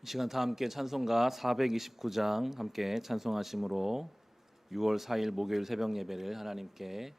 이 시간 다 함께 찬송가 429장 함께 찬송하심으로 6월 4일 목요일 새벽 예배를 하나님께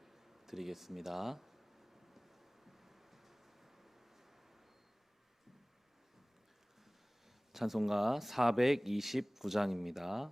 드리겠습니다. 찬송가 429장입니다.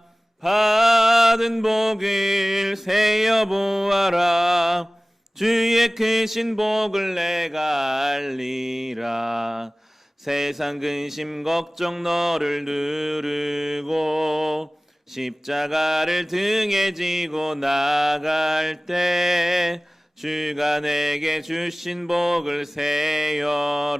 받은 복을 세어 보아라. 주의 크신 복을 내가 알리라. 세상 근심 걱정 너를 누르고 십자가를 등에 지고 나갈 때 주가 내게 주신 복을 세어라.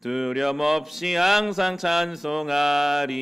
두려움 없이 항상 찬송하리라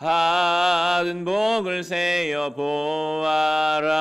받은 복을 세어 보아라.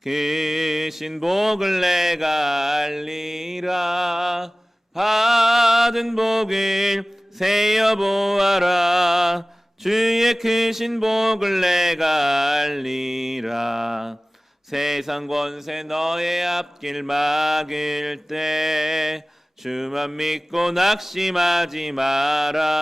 크신 복을 내가 알리라. 받은 복을 세어 보아라. 주의 크신 복을 내가 알리라. 세상 권세 너의 앞길 막을 때 주만 믿고 낙심하지 말아라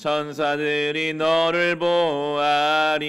천사들이 너를 보아리니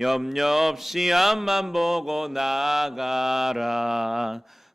염려 없이 앞만 보고 나가라.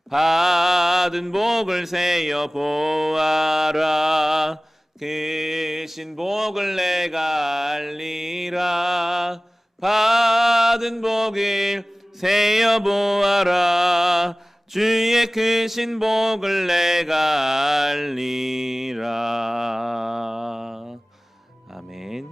받은 복을 세어 보아라. 크신 복을 내가 알리라. 받은 복을 세어 보아라 주의 크신 복을 내가 알리라. 아멘. 이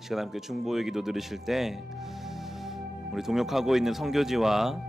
시간 함께 중보의 기도 들으실 때 우리 동역하고 있는 선교지와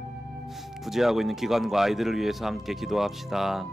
부재하고 있는 기관과 아이들을 위해서 함께 기도합시다.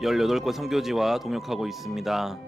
18곳 선교지와 동역하고 있습니다.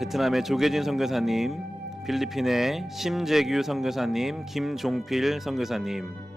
베트남의 조계진 선교사님 필리핀의 심재규 선교사님 김종필 선교사님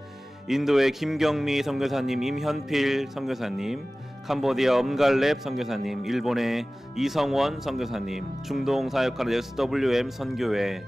인도의 김경미 선교사님, 임현필 선교사님, 캄보디아 엄갈렙 선교사님, 일본의 이성원 선교사님, 중동 사역하는 SWM 선교회,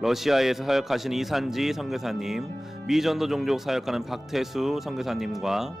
러시아에서 사역하시는 이산지 선교사님, 미전도 종족 사역하는 박태수 선교사님과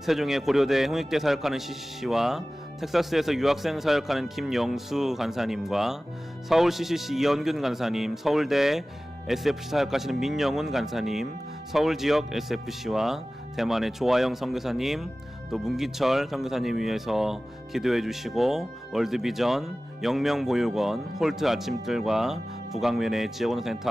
세종의 고려대 홍익대 사역하는 CCC와 텍사스에서 유학생 사역하는 김영수 간사님과 서울 CCC 이현균 간사님, 서울대 SFC 사역하시는 민영훈 간사님, 서울 지역 SFC와 대만의 조아영 선교사님, 또 문기철 선교사님 위해서 기도해 주시고 월드비전, 영명보육원, 홀트 아침들과 북강면의 지역원센터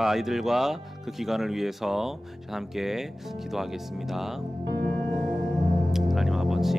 아이들과 그 기관을 위해서 함께 기도하겠습니다. 하나님 아버지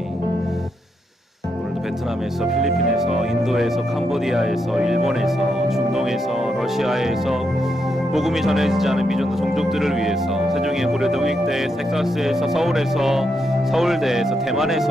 오늘도 베트남에서 필리핀에서 인도에서 캄보디아에서 일본에서 중동에서 러시아에서 복음이 전해지지 않은 미전도 종족들을 위해서 세종의 고려대 홍익대 텍사스에서 서울에서 서울대에서 대만에서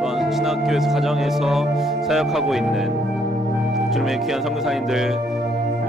또한 신학교에서 가정에서 사역하고 있는 주님의 귀한 선교사님들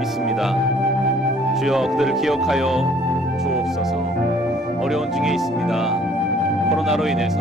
있습니다. 주여 그들을 기억하여 주옵소서. 어려운 중에 있습니다. 코로나로 인해서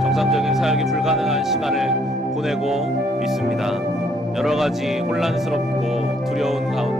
정상적인 사역이 불가능한 시간을 보내고 있습니다. 여러 가지 혼란스럽고 두려운 가운데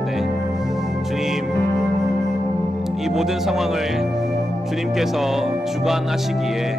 모든 상황을 주님께서 주관하시기에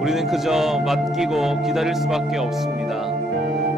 우리는 그저 맡기고 기다릴 수밖에 없습니다.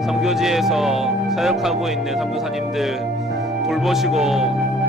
선교지에서 사역하고 있는 선교사님들 돌보시고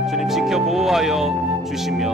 주님 지켜 보호하여 주시며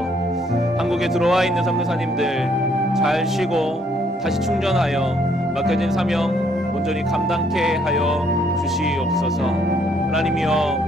한국에 들어와 있는 선교사님들 잘 쉬고 다시 충전하여 맡겨진 사명 온전히 감당케 하여 주시옵소서. 하나님이여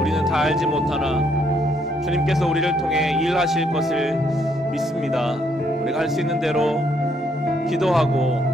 우리는 다 알지 못하나 주님께서 우리를 통해 일하실 것을 믿습니다. 우리가 할 수 있는 대로 기도하고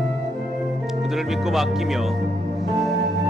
그들을 믿고 맡기며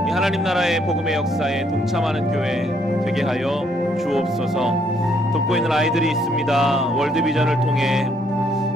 이 하나님 나라의 복음의 역사에 동참하는 교회 되게 하여 주옵소서. 돕고 있는 아이들이 있습니다. 월드비전을 통해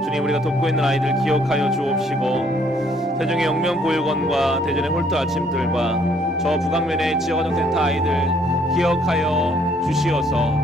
주님 우리가 돕고 있는 아이들 기억하여 주옵시고 세종의 영명 보육원과 대전의 홀트 아침들과 저 북악면의 지역아동센터 아이들 기억하여 주시어서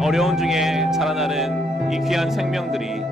어려운 중에 자라나는 이 귀한 생명들이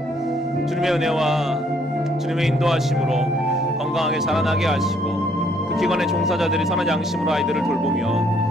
주님의 은혜와 주님의 인도하심으로 건강하게 자라나게 하시고 그 기관의 종사자들이 선한 양심으로 아이들을 돌보며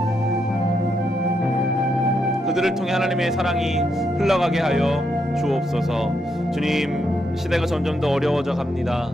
그들을 통해 하나님의 사랑이 흘러가게 하여 주옵소서. 주님, 시대가 점점 더 어려워져 갑니다.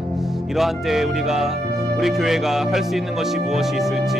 이러한 때에 우리가 우리 교회가 할 수 있는 것이 무엇이 있을지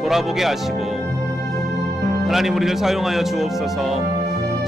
돌아보게 하시고 하나님 우리를 사용하여 주옵소서.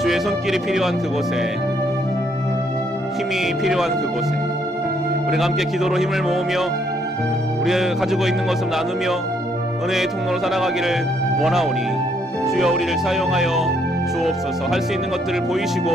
주의 손길이 필요한 그곳에 힘이 필요한 그곳에 우리가 함께 기도로 힘을 모으며 우리가 가지고 있는 것을 나누며 은혜의 통로로 살아가기를 원하오니 주여 우리를 사용하여 주옵소서. 할 수 있는 것들을 보이시고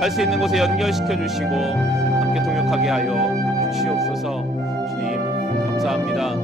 할 수 있는 곳에 연결시켜 주시고 함께 동역하게 하여 주시옵소서. 주님 감사합니다.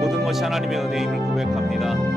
모든 것이 하나님의 은혜임을 고백합니다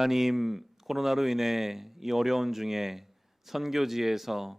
하나님 코로나로 인해 이 어려운 중에 선교지에서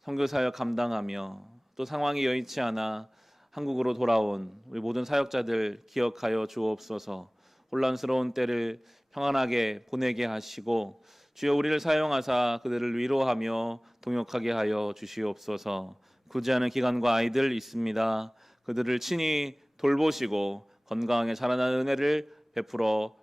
선교 사역 감당하며 또 상황이 여의치 않아 한국으로 돌아온 우리 모든 사역자들 기억하여 주옵소서. 혼란스러운 때를 평안하게 보내게 하시고 주여 우리를 사용하사 그들을 위로하며 동역하게 하여 주시옵소서. 구제하는 기관과 아이들 있습니다. 그들을 친히 돌보시고 건강하게 자라나는 은혜를 베풀어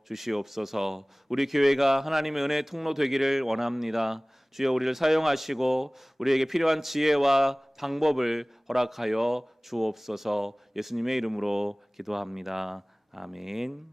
주시옵소서. 우리 교회가 하나님의 은혜의 통로 되기를 원합니다. 주여 우리를 사용하시고 우리에게 필요한 지혜와 방법을 허락하여 주옵소서. 예수님의 이름으로 기도합니다. 아멘.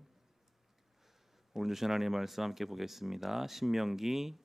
오늘 주신 하나님의 말씀 함께 보겠습니다. 신명기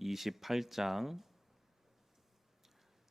28장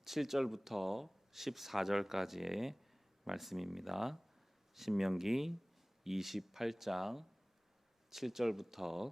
7절부터 14절까지의 말씀입니다. 신명기 28장 7절부터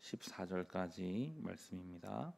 14절까지 말씀입니다.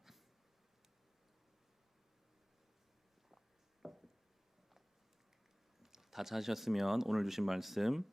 다 찾으셨으면 오늘 주신 말씀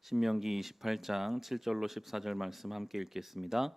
신명기 28장 7절로 14절 말씀 함께 읽겠습니다.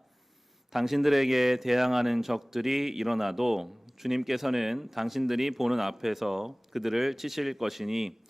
당신들에게 대항하는 적들이 일어나도 주님께서는 당신들이 보는 앞에서 그들을 치실 것이니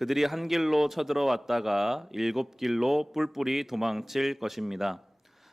그들이 한 길로 쳐들어왔다가 일곱 길로 뿔뿔이 도망칠 것입니다.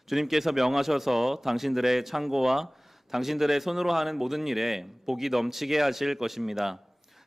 주님께서 명하셔서 당신들의 창고와 당신들의 손으로 하는 모든 일에 복이 넘치게 하실 것입니다.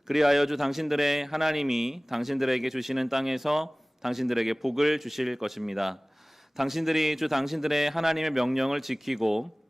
그리하여 주 당신들의 하나님이 당신들에게 주시는 땅에서 당신들에게 복을 주실 것입니다. 당신들이 주 당신들의 하나님의 명령을 지키고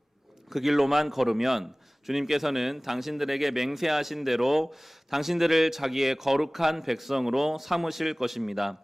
그 길로만 걸으면 주님께서는 당신들에게 맹세하신 대로 당신들을 자기의 거룩한 백성으로 삼으실 것입니다.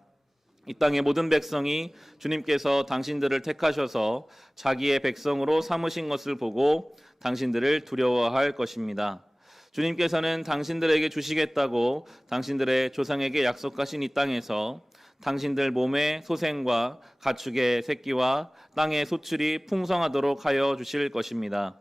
이 땅의 모든 백성이 주님께서 당신들을 택하셔서 자기의 백성으로 삼으신 것을 보고 당신들을 두려워할 것입니다. 주님께서는 당신들에게 주시겠다고 당신들의 조상에게 약속하신 이 땅에서 당신들 몸의 소생과 가축의 새끼와 땅의 소출이 풍성하도록 하여 주실 것입니다.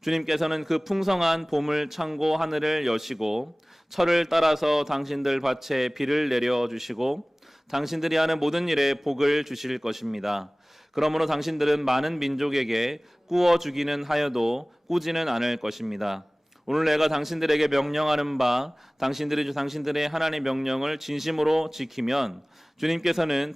주님께서는 그 풍성한 봄을 창고 하늘을 여시고 철을 따라서 당신들 밭에 비를 내려 주시고 당신들이 하는 모든 일에 복을 주실 것입니다. 그러므로 당신들은 많은 민족에게 꾸어 주기는 하여도 꾸지는 않을 것입니다. 오늘 내가 당신들에게 명령하는 바 당신들이 주 당신들의 하나님 명령을 진심으로 지키면 주님께서는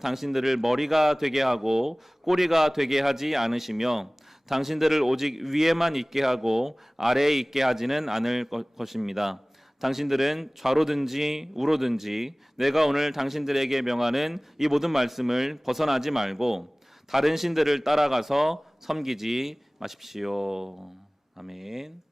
당신들을 머리가 되게 하고 꼬리가 되게 하지 않으시며 당신들을 오직 위에만 있게 하고 아래에 있게 하지는 않을 것입니다. 당신들은 좌로든지 우로든지 내가 오늘 당신들에게 명하는 이 모든 말씀을 벗어나지 말고 다른 신들을 따라가서 섬기지 마십시오. 아멘.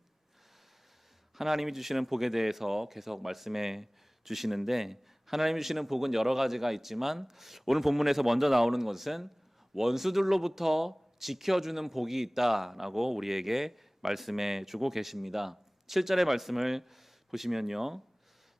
하나님이 주시는 복에 대해서 계속 말씀해 주시는데 하나님이 주시는 복은 여러 가지가 있지만 오늘 본문에서 먼저 나오는 것은 원수들로부터 지켜주는 복이 있다라고 우리에게 말씀해 주고 계십니다. 7절의 말씀을 보시면요.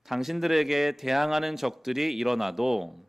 당신들에게 대항하는 적들이 일어나도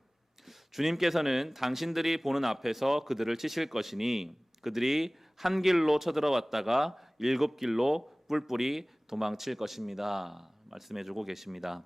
주님께서는 당신들이 보는 앞에서 그들을 치실 것이니 그들이 한 길로 쳐들어왔다가 일곱 길로 뿔뿔이 도망칠 것입니다. 말씀해 주고 계십니다.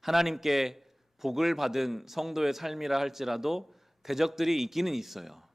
하나님께 복을 받은 성도의 삶이라 할지라도 대적들이 있기는 있어요.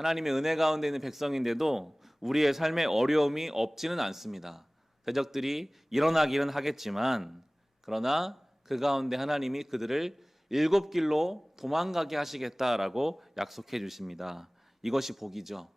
하나님의 은혜 가운데 있는 백성인데도 우리의 삶에 어려움이 없지는 않습니다. 대적들이 일어나기는 하겠지만 그러나 그 가운데 하나님이 그들을 일곱 길로 도망가게 하시겠다라고 약속해 주십니다. 이것이 복이죠.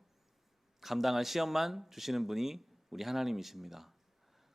감당할 시험만 주시는 분이 우리 하나님이십니다.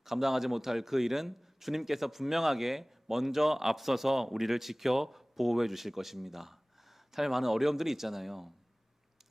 감당하지 못할 그 일은 주님께서 분명하게 먼저 앞서서 우리를 지켜 보호해 주실 것입니다. 삶에 많은 어려움들이 있잖아요.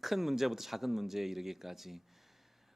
큰 문제부터 작은 문제에 이르기까지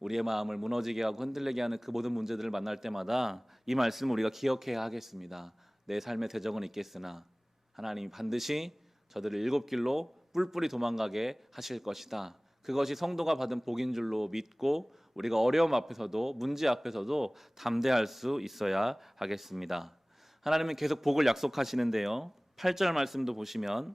우리의 마음을 무너지게 하고 흔들리게 하는 그 모든 문제들을 만날 때마다 이 말씀을 우리가 기억해야 하겠습니다. 내 삶의 대적은 있겠으나 하나님이 반드시 저들을 일곱 길로 뿔뿔이 도망가게 하실 것이다. 그것이 성도가 받은 복인 줄로 믿고 우리가 어려움 앞에서도 문제 앞에서도 담대할 수 있어야 하겠습니다. 하나님은 계속 복을 약속하시는데요. 8절 말씀도 보시면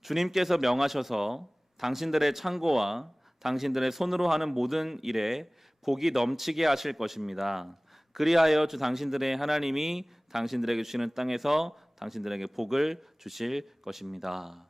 주님께서 명하셔서 당신들의 창고와 당신들의 손으로 하는 모든 일에 복이 넘치게 하실 것입니다. 그리하여 주 당신들의 하나님이 당신들에게 주시는 땅에서 당신들에게 복을 주실 것입니다.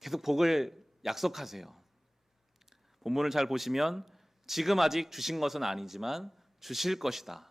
계속 복을 약속하세요. 본문을 잘 보시면 지금 아직 주신 것은 아니지만 주실 것이다.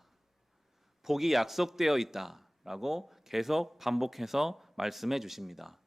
복이 약속되어 있다라고 계속 반복해서 말씀해 주십니다.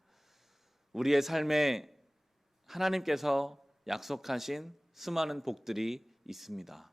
우리의 삶에 하나님께서 약속하신 수많은 복들이 있습니다.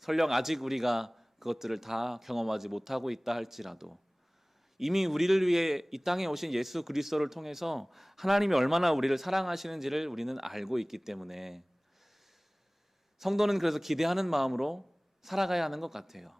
설령 아직 우리가 그것들을 다 경험하지 못하고 있다 할지라도 이미 우리를 위해 이 땅에 오신 예수 그리스도를 통해서 하나님이 얼마나 우리를 사랑하시는지를 우리는 알고 있기 때문에 성도는 그래서 기대하는 마음으로 살아가야 하는 것 같아요.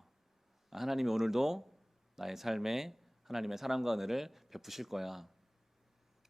하나님이 오늘도 나의 삶에 하나님의 사랑과 은혜를 베푸실 거야.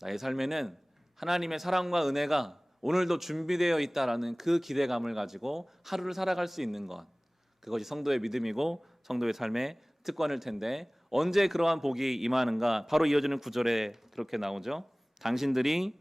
나의 삶에는 하나님의 사랑과 은혜가 오늘도 준비되어 있다라는 그 기대감을 가지고 하루를 살아갈 수 있는 것. 그것이 성도의 믿음이고 성도의 삶의 특권일 텐데 언제 그러한 복이 임하는가? 바로 이어지는 구절에 그렇게 나오죠. 당신들이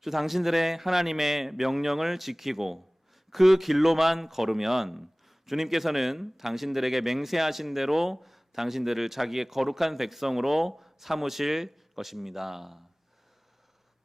주 당신들의 하나님의 명령을 지키고 그 길로만 걸으면 주님께서는 당신들에게 맹세하신 대로 당신들을 자기의 거룩한 백성으로 삼으실 것입니다.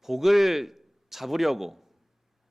복을 잡으려고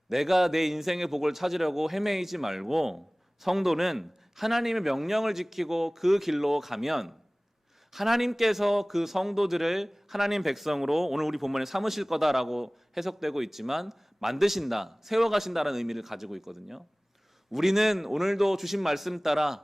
내가 내 인생의 복을 찾으려고 헤매이지 말고 성도는 하나님의 명령을 지키고 그 길로 가면 하나님께서 그 성도들을 하나님 백성으로 오늘 우리 본문에 삼으실 거다라고 해석되고 있지만 만드신다, 세워가신다라는 의미를 가지고 있거든요. 우리는 오늘도 주신 말씀 따라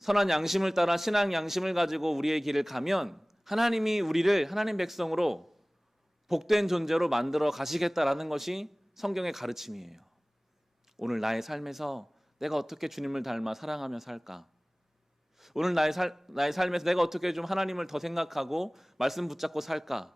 선한 양심을 따라 신앙 양심을 가지고 우리의 길을 가면 하나님이 우리를 하나님 백성으로 복된 존재로 만들어 가시겠다라는 것이 성경의 가르침이에요. 오늘 나의 삶에서 내가 어떻게 주님을 닮아 사랑하며 살까? 오늘 나의, 살, 나의 삶에서 내가 어떻게 좀 하나님을 더 생각하고 말씀 붙잡고 살까?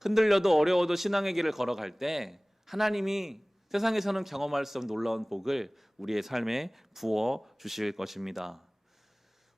흔들려도 어려워도 신앙의 길을 걸어갈 때 하나님이 세상에서는 경험할 수 없는 놀라운 복을 우리의 삶에 부어 주실 것입니다.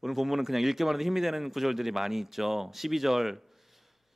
오늘 본문은 그냥 읽기만 해도 힘이 되는 구절들이 많이 있죠. 12절,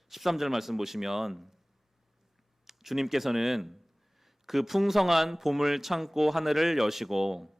13절 말씀 보시면 주님께서는 그 풍성한 봄을 참고 하늘을 여시고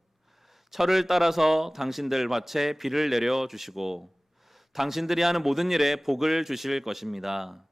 철을 따라서 당신들 밭에 비를 내려 주시고 당신들이 하는 모든 일에 복을 주실 것입니다.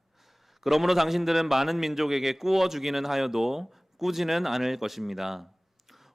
그러므로 당신들은 많은 민족에게 꾸어 주기는 하여도 꾸지는 않을 것입니다.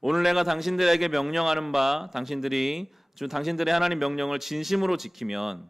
오늘 내가 당신들에게 명령하는 바 당신들이 주 당신들의 하나님 명령을 진심으로 지키면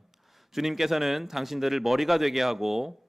주님께서는 당신들을 머리가 되게 하고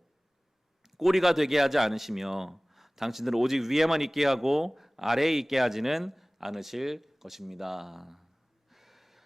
꼬리가 되게 하지 않으시며 당신들을 오직 위에만 있게 하고 아래에 있게 하지는 않으실 것입니다.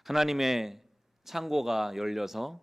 하나님의 창고가 열려서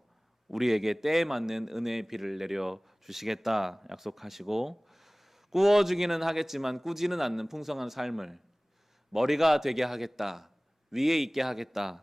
우리에게 때에 맞는 은혜의 비를 내려 주시겠다 약속하시고 꾸어주기는 하겠지만 꾸지는 않는 풍성한 삶을 머리가 되게 하겠다 위에 있게 하겠다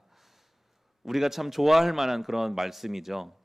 우리가 참 좋아할 만한 그런 말씀이죠.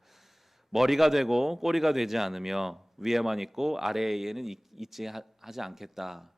머리가 되고 꼬리가 되지 않으며 위에만 있고 아래에는 있지 하지 않겠다.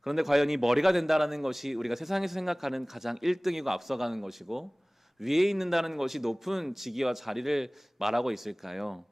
그런데 과연 이 머리가 된다라는 것이 우리가 세상에서 생각하는 가장 1등이고 앞서가는 것이고 위에 있는다는 것이 높은 직위와 자리를 말하고 있을까요?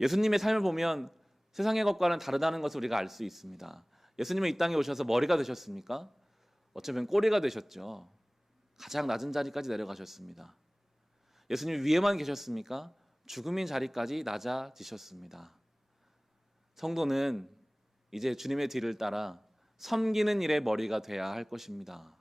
예수님의 삶을 보면 세상의 것과는 다르다는 것을 우리가 알 수 있습니다. 예수님은 이 땅에 오셔서 머리가 되셨습니까? 어쩌면 꼬리가 되셨죠. 가장 낮은 자리까지 내려가셨습니다. 예수님 위에만 계셨습니까? 죽음인 자리까지 낮아지셨습니다. 성도는 이제 주님의 뒤를 따라 섬기는 일의 머리가 돼야 할 것입니다.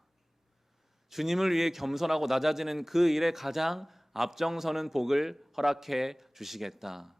주님을 위해 겸손하고 낮아지는 그 일에 가장 앞장서는 복을 허락해 주시겠다.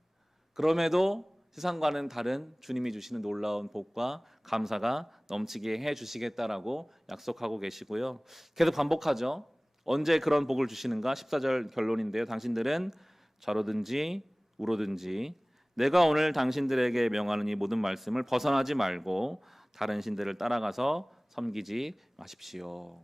그럼에도 세상과는 다른 주님이 주시는 놀라운 복과 감사가 넘치게 해 주시겠다라고 약속하고 계시고요. 계속 반복하죠. 언제 그런 복을 주시는가? 14절 결론인데요. 당신들은 좌로든지 우로든지 내가 오늘 당신들에게 명하는 이 모든 말씀을 벗어나지 말고 다른 신들을 따라가서 섬기지 마십시오.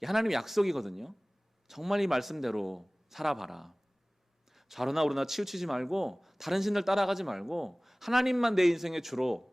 이 하나님 약속이거든요. 정말 이 말씀대로 살아봐라. 좌로나 우로나 치우치지 말고 다른 신들 따라가지 말고 하나님만 내 인생의 주로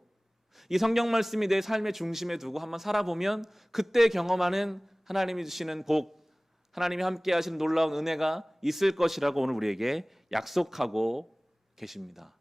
이 성경 말씀이 내 삶의 중심에 두고 한번 살아보면 그때 경험하는 하나님이 주시는 복, 하나님이 함께 하시는 놀라운 은혜가 있을 것이라고 오늘 우리에게 약속하고 계십니다.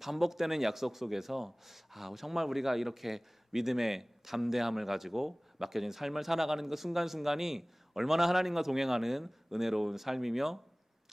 반복되는 약속 속에서 아, 정말 우리가 이렇게 믿음의 담대함을 가지고 맡겨진 삶을 살아가는 그 순간순간이 얼마나 하나님과 동행하는 은혜로운 삶이며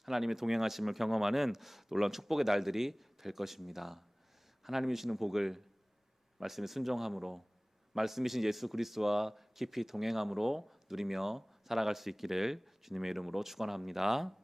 하나님의 동행하심을 경험하는 놀라운 축복의 날들이 될 것입니다. 하나님이 주시는 복을 말씀에 순종함으로 말씀이신 예수 그리스도와 깊이 동행함으로 누리며 살아갈 수 있기를 주님의 이름으로 축원합니다.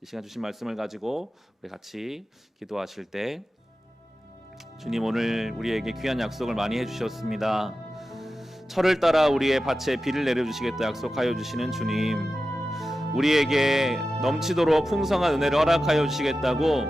이 시간 주신 말씀을 가지고 우리 같이 기도하실 때 주님 오늘 우리에게 귀한 약속을 많이 해주셨습니다. 철을 따라 우리의 밭에 비를 내려주시겠다 약속하여 주시는 주님 우리에게 넘치도록 풍성한 은혜를 허락하여 주시겠다고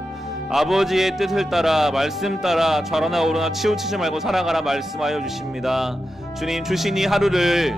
아버지의 뜻을 따라 말씀 따라 좌로나 우로나 치우치지 말고 살아가라 말씀하여 주십니다. 주님 주신 이 하루를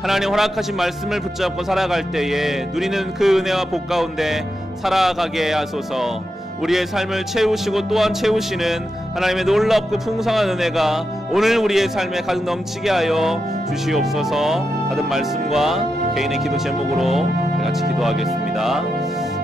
하나님 허락하신 말씀을 붙잡고 살아갈 때에 누리는 그 은혜와 복 가운데 살아가게 하소서. 우리의 삶을 채우시고 또한 채우시는 하나님의 놀랍고 풍성한 은혜가 오늘 우리의 삶에 가득 넘치게 하여 주시옵소서. 받은 말씀과 개인의 기도 제목으로 같이 기도하겠습니다.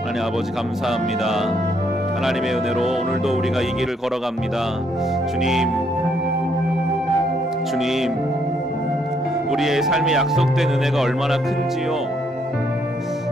하나님 아버지 감사합니다. 하나님의 은혜로 오늘도 우리가 이 길을 걸어갑니다. 주님, 주님, 우리의 삶에 약속된 은혜가 얼마나 큰지요.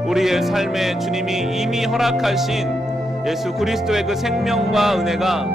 우리의 삶에 주님이 이미 허락하신 예수 그리스도의 그 생명과 은혜가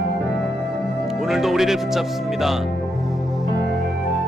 오늘도 우리를 붙잡습니다.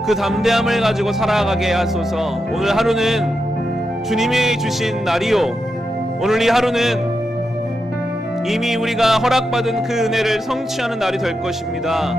그 담대함을 가지고 살아가게 하소서. 오늘 하루는 주님이 주신 날이요. 오늘 이 하루는 이미 우리가 허락받은 그 은혜를 성취하는 날이 될 것입니다.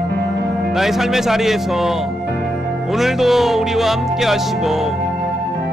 나의 삶의 자리에서 오늘도 우리와 함께 하시고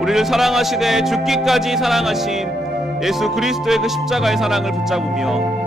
우리를 사랑하시되 죽기까지 사랑하신 예수 그리스도의 그 십자가의 사랑을 붙잡으며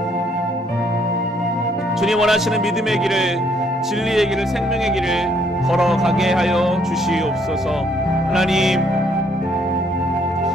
주님 원하시는 믿음의 길을 진리의 길을 생명의 길을 걸어가게 하여 주시옵소서. 하나님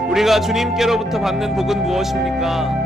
우리가 주님께로부터 받는 복은 무엇입니까?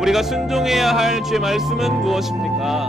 우리가 순종해야 할 주의 말씀은 무엇입니까?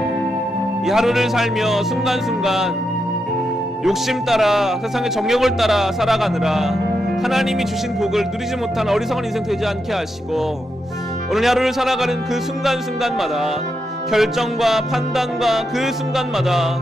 이 하루를 살며 순간순간 욕심 따라 세상의 정욕을 따라 살아가느라 하나님이 주신 복을 누리지 못한 어리석은 인생 되지 않게 하시고 오늘 하루를 살아가는 그 순간순간마다 결정과 판단과 그 순간마다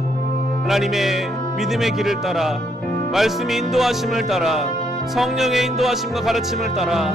하나님의 믿음의 길을 따라 말씀의 인도하심을 따라 성령의 인도하심과 가르침을 따라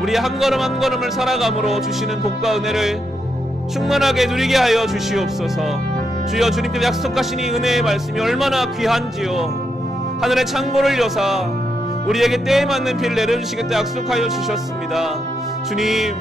우리 한 걸음 한 걸음을 살아감으로 주시는 복과 은혜를 충만하게 누리게 하여 주시옵소서. 주여 주님께서 약속하신 이 은혜의 말씀이 얼마나 귀한지요. 하늘의 창고를 여사 우리에게 때에 맞는 비를 내려주시겠다 약속하여 주셨습니다. 주님,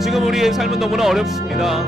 지금 우리의 삶은 너무나 어렵습니다.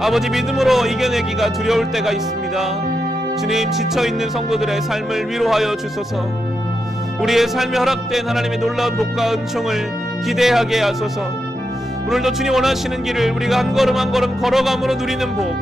아버지 믿음으로 이겨내기가 두려울 때가 있습니다. 주님, 지쳐있는 성도들의 삶을 위로하여 주소서. 우리의 삶에 허락된 하나님의 놀라운 복과 은총을 기대하게 하소서. 오늘도 주님 원하시는 길을 우리가 한 걸음 한 걸음 걸어감으로 누리는 복,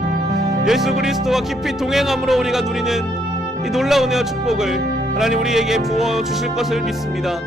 예수 그리스도와 깊이 동행함으로 우리가 누리는 이 놀라운 은혜와 축복을 하나님 우리에게 부어 주실 것을 믿습니다.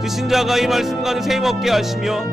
주신 자가 이 말씀 가운데 세임 얻게 하시며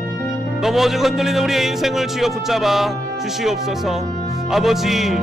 넘어지고 흔들리는 우리의 인생을 쥐어 붙잡아 주시옵소서. 아버지,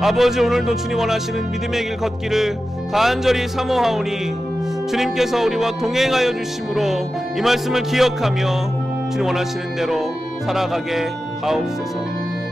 아버지 오늘도 주님 원하시는 믿음의 길 걷기를 간절히 사모하오니 주님께서 우리와 동행하여 주심으로 이 말씀을 기억하며 주님 원하시는 대로 살아가게 하옵소서.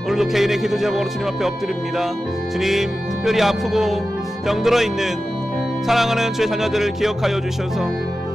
오늘도 개인의 기도 제목으로 주님 앞에 엎드립니다. 주님 특별히 아프고 병들어 있는 사랑하는 주의 자녀들을 기억하여 주셔서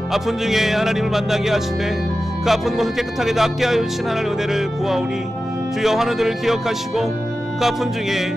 아픈 중에 하나님을 만나게 하시되 그 아픈 곳을 깨끗하게 낫게 하여 주신 하나님의 은혜를 구하오니 주여 환우들을 기억하시고 그 아픈 중에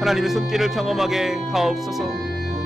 하나님의 손길을 경험하게 하옵소서.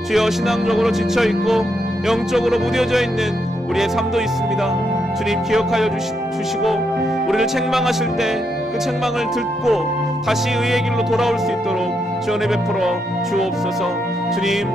주여 신앙적으로 지쳐 있고 영적으로 무뎌져 있는 우리의 삶도 있습니다. 주님 기억하여 주시, 주시고 우리를 책망하실 때 그 책망을 듣고 다시 의의 길로 돌아올 수 있도록 지원을 베풀어 주옵소서. 주님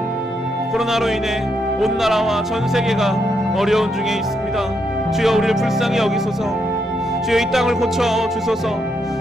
코로나로 인해 온 나라와 전 세계가 어려운 중에 있습니다 주여 우리를 불쌍히 여기소서 주여 이 땅을 고쳐 주소서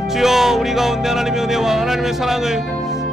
주여 우리 가운데 하나님의 은혜와 하나님의 사랑을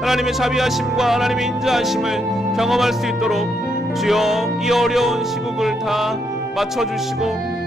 하나님의 자비하심과 하나님의 인자하심을 경험할 수 있도록 주여 이 어려운 시국을 다 맞춰 주시고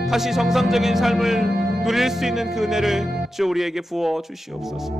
다시 정상적인 삶을 누릴 수 있는 그 은혜를 주여 우리에게 부어 주시옵소서.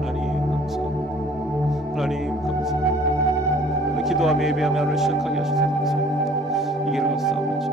하나님 감사합니다. 하나님 기도하며 예배하며 하루를 시작하게 하셔서 감사합니다. 이 길을 해주시옵소서.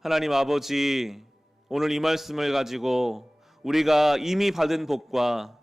하나님 아버지 오늘 이 말씀을 가지고 우리가 이미 받은 복과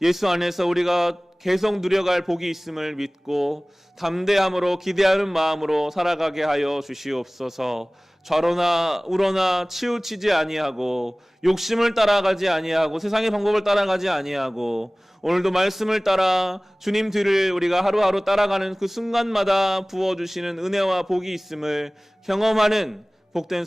예수 안에서 우리가 계속 누려갈 복이 있음을 믿고 담대함으로 기대하는 마음으로 살아가게 하여 주시옵소서. 좌로나 우로나 치우치지 아니하고 욕심을 따라가지 아니하고 세상의 방법을 따라가지 아니하고 오늘도 말씀을 따라 주님 뒤를 우리가 하루하루 따라가는 그 순간마다 부어 주시는 은혜와 복이 있음을 경험하는 복된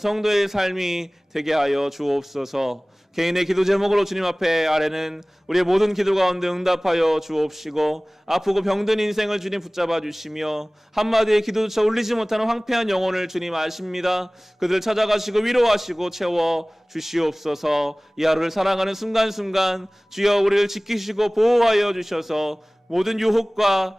성도의 삶이 되게 하여 주옵소서. 개인의 기도 제목으로 주님 앞에 아래는 우리의 모든 기도 가운데 응답하여 주옵시고 아프고 병든 인생을 주님 붙잡아 주시며 한마디의 기도조차 올리지 못하는 황폐한 영혼을 주님 아십니다. 그들 찾아가시고 위로하시고 채워 주시옵소서. 이 하루를 살아가는 순간순간 주여 우리를 지키시고 보호하여 주셔서 모든 유혹과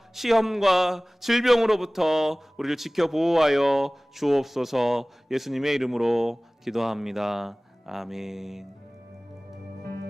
시험과 질병으로부터 우리를 지켜 보호하여 주옵소서. 예수님의 이름으로 기도합니다. 아멘.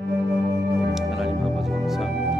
하나님 아버지 감사합니다.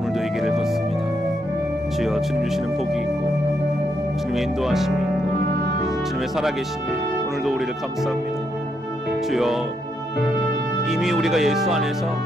오늘도 이 길을 걷습니다. 주여 주님 주시는 복이 있고 주님의 인도하심이 있고 주님의 살아계심이 오늘도 우리를 감사합니다. 주여 이미 우리가 예수 안에서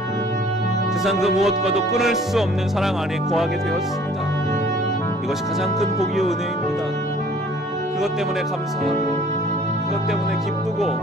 세상 그 무엇과도 끊을 수 없는 사랑 안에 거하게 되었습니다. 이것이 가장 큰 복이요 은혜입니다. 그것 때문에 감사하고 그것 때문에 기쁘고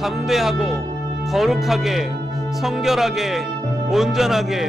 담대하고 거룩하게, 성결하게, 온전하게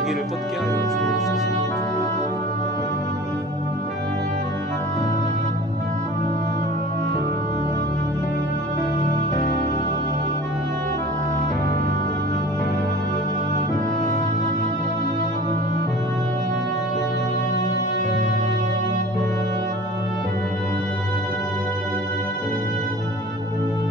이 길을 걷게 하여 주옵소서.